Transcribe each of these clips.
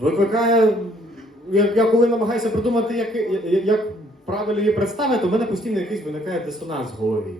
викликає. Я, я коли намагаюся придумати, як, як, як правильно її представити, у мене постійно якийсь виникає дисонанс в голові.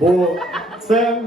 Бо це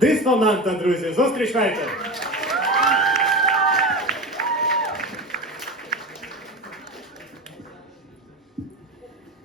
дисонанта, друзі. Зустрічайте!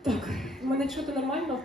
Так, мене чути нормально?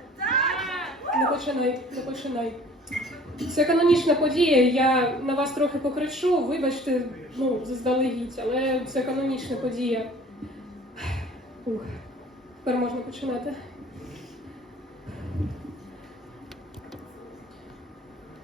Не починай, не починай. Це канонічна подія, я на вас трохи покричу, вибачте, ну, заздалегідь, але це канонічна подія. Ух, тепер можна починати.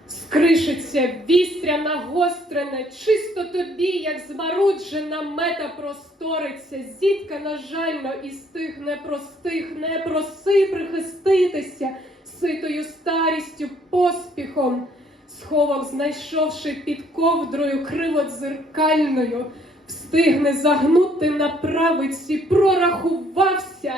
Скришиться вістряна гострене, чисто тобі, як змаруджена мета просториться, зіткана жально із тих непростих, не проси прихиститися, ситою старістю, поспіхом, сховок знайшовши під ковдрою криводзеркальною, встигне загнути на правиці, прорахувався,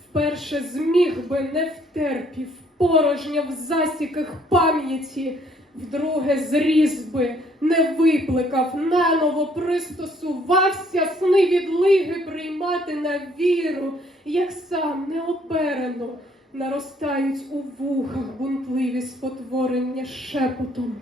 вперше зміг би не втерпів, порожня в засіках пам'яті, вдруге зріз би, не викликав, наново пристосувався, сни відлиги приймати на віру, як сам неоперено наростають у вухах бунтливі спотворення шепотом,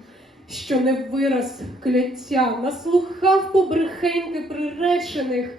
що не вираз кляття, наслухав побрехеньки приречених,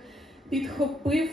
підхопив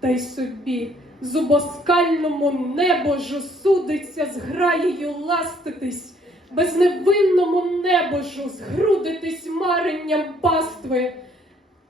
та й собі зубоскальному небожу судиться з граєю ластитись, безневинному небожу згрудитись маренням пастви.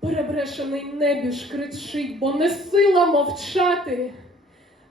Перебрешений небіж кричить, бо не сила мовчати.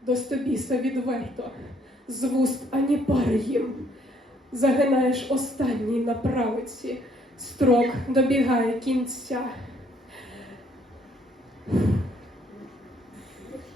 До стобіса відверто, з вуст ані пари їм. Загинаєш останній на правиці, строк добігає кінця.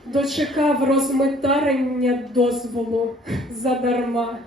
Дочекав розмитарення дозволу задарма.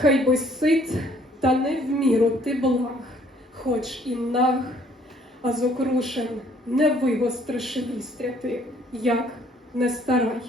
Хай би сит, та не в міру ти благ, хоч і наг, а з окрушен не вигостриш вістря ти, як не старай.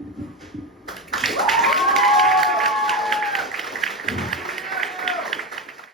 Woo!